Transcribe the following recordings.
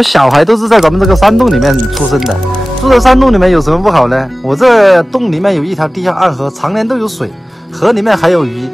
我小孩都是在咱们这个山洞里面出生的。住在山洞里面有什么不好呢？我这洞里面有一条地下暗河，常年都有水，河里面还有鱼。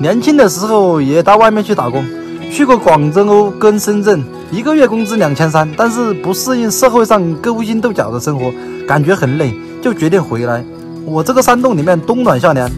年轻的时候也到外面去打工，去过广州跟深圳，一个月工资两千三，但是不适应社会上勾心斗角的生活，感觉很累，就决定回来。我这个山洞里面冬暖夏凉，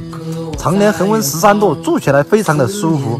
常年恒温十三度，住起来非常的舒服。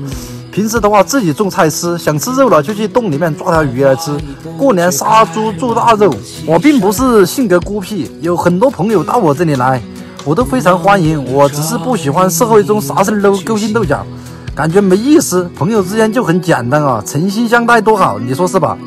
平时的话自己种菜吃，想吃肉了就去洞里面抓条鱼来吃。过年杀猪做大肉。我并不是性格孤僻，有很多朋友到我这里来，我都非常欢迎。我只是不喜欢社会中啥事都勾心斗角，感觉没意思。朋友之间就很简单啊，诚心相待多好，你说是吧？